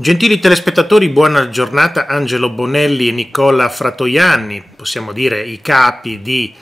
Gentili telespettatori, buona giornata. Angelo Bonelli e Nicola Fratoianni, possiamo dire i capi di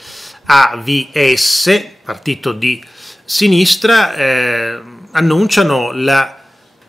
AVS, partito di sinistra, eh, annunciano la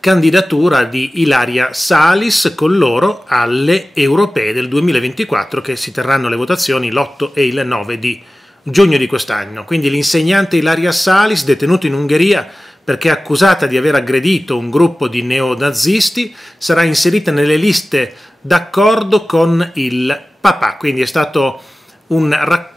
candidatura di Ilaria Salis con loro alle europee del 2024 che si terranno le votazioni l'8 e il 9 di giugno di quest'anno. Quindi l'insegnante Ilaria Salis, detenuto in Ungheria, perché accusata di aver aggredito un gruppo di neonazisti, sarà inserita nelle liste d'accordo con il papà. Quindi è stato un,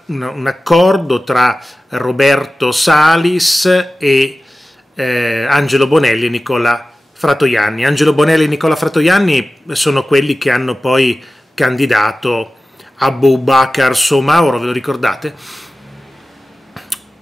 un accordo tra Roberto Salis e eh, Angelo Bonelli e Nicola Fratoianni. Angelo Bonelli e Nicola Fratoianni sono quelli che hanno poi candidato Abu Bakr Soumaoro, ve lo ricordate?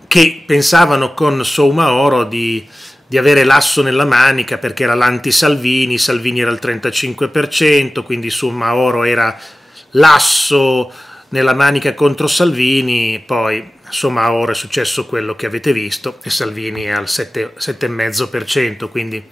Che pensavano con Soumaoro di di avere l'asso nella manica perché era l'anti-Salvini, Salvini era il 35%, quindi su Mauro era l'asso nella manica contro Salvini, poi insomma ora è successo quello che avete visto e Salvini è al 7,5%, quindi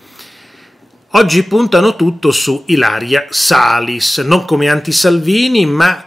oggi puntano tutto su Ilaria Salis, non come anti-Salvini ma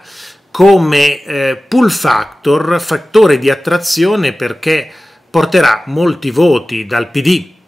come eh, pull factor, fattore di attrazione perché porterà molti voti dal PD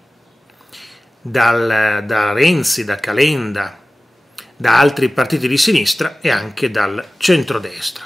dal, da Renzi, da Calenda, da altri partiti di sinistra e anche dal centrodestra,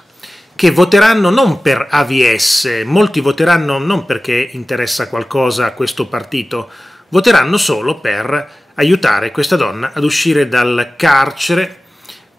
che voteranno non per AVS, molti voteranno non perché interessa qualcosa a questo partito, voteranno solo per aiutare questa donna ad uscire dal carcere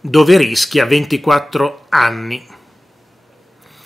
dove rischia 24 anni.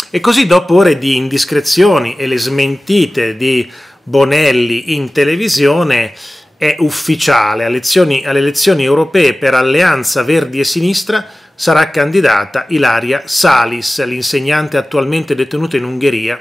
E così dopo ore di indiscrezioni e le smentite di Bonelli in televisione, è ufficiale. Alle elezioni, alle elezioni europee per Alleanza Verdi e Sinistra sarà candidata Ilaria Salis, l'insegnante attualmente detenuta in Ungheria.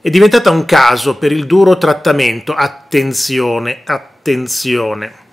È diventata un caso per il duro trattamento. Attenzione, attenzione.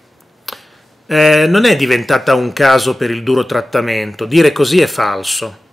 Eh, non è diventata un caso per il duro trattamento. Dire così è falso.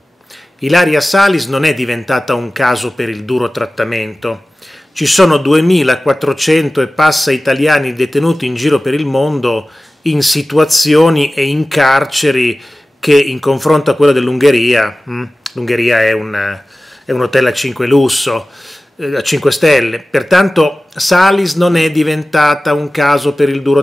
Ilaria Salis non è diventata un caso per il duro trattamento ci sono 2400 e passa italiani detenuti in giro per il mondo in situazioni e in carceri che in confronto a quella dell'Ungheria, hm, l'Ungheria è un, è un, hotel a 5 lusso, eh, a 5 stelle, pertanto Salis non è diventata un caso per il duro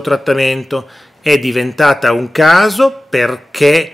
trattamento, è diventata un caso perché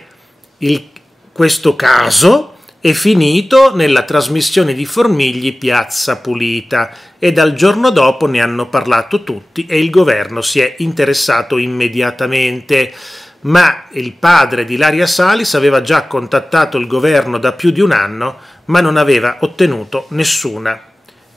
il, questo caso è finito nella trasmissione di Formigli Piazza Pulita e dal giorno dopo ne hanno parlato tutti e il governo si è interessato immediatamente. Ma il padre di Laria Salis aveva già contattato il governo da più di un anno, ma non aveva ottenuto nessuna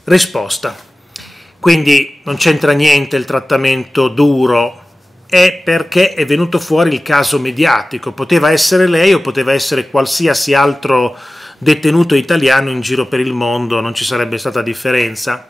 risposta. Quindi non c'entra niente il trattamento duro è perché è venuto fuori il caso mediatico. Poteva essere lei o poteva essere qualsiasi altro detenuto italiano in giro per il mondo, non ci sarebbe stata differenza.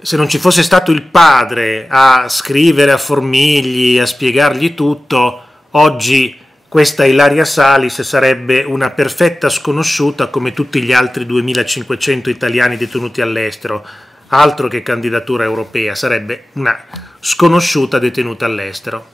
Se non ci fosse stato il padre a scrivere a Formigli, a spiegargli tutto, oggi questa Ilaria Salis sarebbe una perfetta sconosciuta come tutti gli altri 2500 italiani detenuti all'estero, altro che candidatura europea, sarebbe una sconosciuta detenuta all'estero.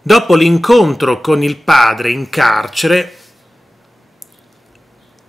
Dopo l'incontro con il padre in carcere,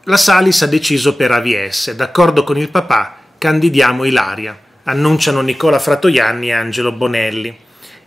la Salis ha deciso per AVS, d'accordo con il papà, candidiamo Ilaria, annunciano Nicola Fratoianni e Angelo Bonelli.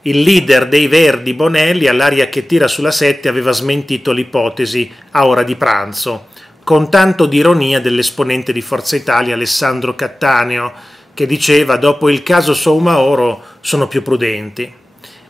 Il leader dei Verdi, Bonelli, all'aria che tira sulla sette, aveva smentito l'ipotesi a ora di pranzo, con tanto di ironia dell'esponente di Forza Italia Alessandro Cattaneo, che diceva dopo il caso Soumaoro sono più prudenti.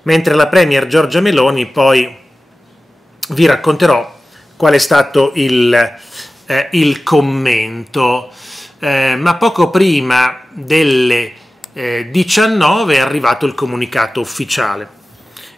Mentre la Premier Giorgia Meloni poi vi racconterò qual è stato il eh, il commento, eh, ma poco prima delle eh, 19 è arrivato il comunicato ufficiale.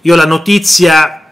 Io la notizia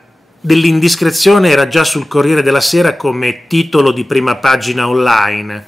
dell'indiscrezione era già sul Corriere della Sera come titolo di prima pagina online.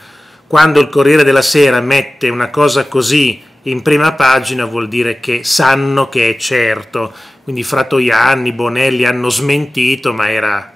Quando il Corriere della Sera mette una cosa così in prima pagina vuol dire che sanno che è certo. Quindi Fratoianni, Bonelli hanno smentito, ma era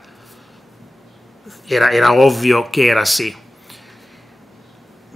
era, era ovvio che era sì.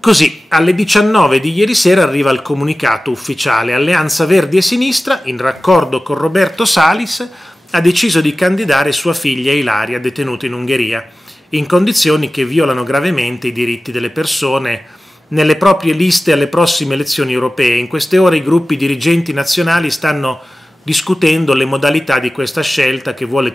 Così, alle 19 di ieri sera arriva il comunicato ufficiale. Alleanza Verdi e Sinistra, in raccordo con Roberto Salis, ha deciso di candidare sua figlia Ilaria, detenuta in Ungheria, in condizioni che violano gravemente i diritti delle persone nelle proprie liste alle prossime elezioni europee. In queste ore i gruppi dirigenti nazionali stanno discutendo le modalità di questa scelta che vuole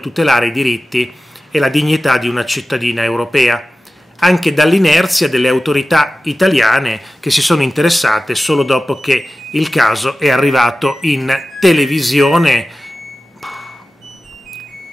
tutelare i diritti e la dignità di una cittadina europea, anche dall'inerzia delle autorità italiane che si sono interessate solo dopo che il caso è arrivato in televisione.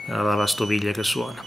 La lavastoviglie che suona.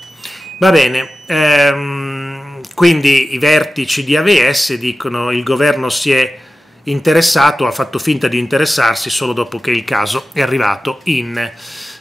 Va bene, ehm, quindi i vertici di AVS dicono il governo si è interessato, ha fatto finta di interessarsi solo dopo che il caso è arrivato in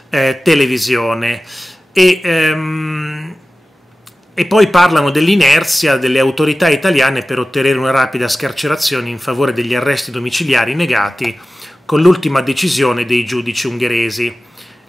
eh, televisione. E, ehm, e poi parlano dell'inerzia delle autorità italiane per ottenere una rapida scarcerazione in favore degli arresti domiciliari negati con l'ultima decisione dei giudici ungheresi.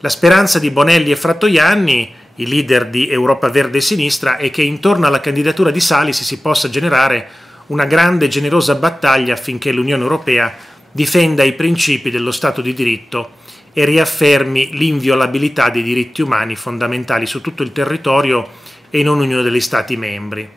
La speranza di Bonelli e Frattoianni i leader di Europa Verde e Sinistra è che intorno alla candidatura di Salis si possa generare una grande e generosa battaglia affinché l'Unione Europea difenda i principi dello Stato di diritto e riaffermi l'inviolabilità dei diritti umani fondamentali su tutto il territorio e in ognuno degli Stati membri.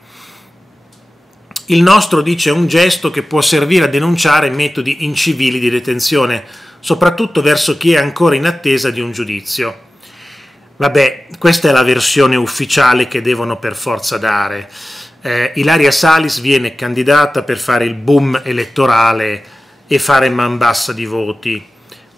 Il nostro dice è un gesto che può servire a denunciare metodi incivili di detenzione, soprattutto verso chi è ancora in attesa di un giudizio. Vabbè, questa è la versione ufficiale che devono per forza dare. Eh, Ilaria Salis viene candidata per fare il boom elettorale e fare man bassa di voti.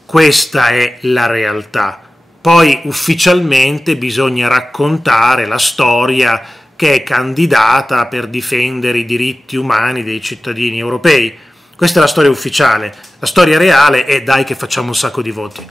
Questa è la realtà. Poi ufficialmente bisogna raccontare la storia che è candidata per difendere i diritti umani dei cittadini europei. Questa è la storia ufficiale. La storia reale è dai che facciamo un sacco di voti,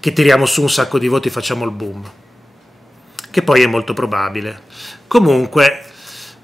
che tiriamo su un sacco di voti e facciamo il boom che poi è molto probabile. Comunque,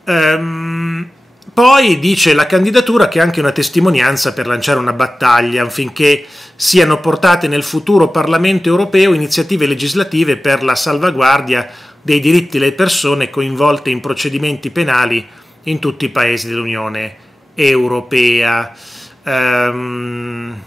ehm, poi dice la candidatura che è anche una testimonianza per lanciare una battaglia affinché siano portate nel futuro Parlamento europeo iniziative legislative per la salvaguardia dei diritti delle persone coinvolte in procedimenti penali in tutti i paesi dell'Unione Europea. Um,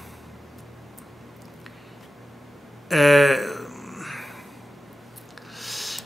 eh,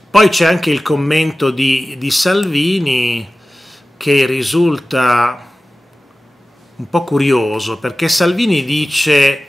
poi c'è anche il commento di, di Salvini che risulta un po' curioso perché Salvini dice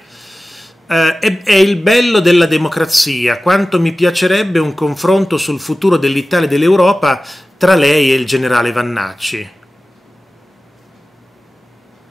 eh, è, è, il bello della democrazia, quanto mi piacerebbe un confronto sul futuro dell'Italia e dell'Europa tra lei e il generale Vannacci.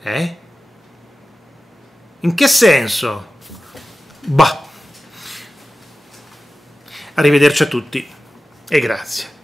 Eh? In che senso? Bah. Arrivederci a tutti e grazie.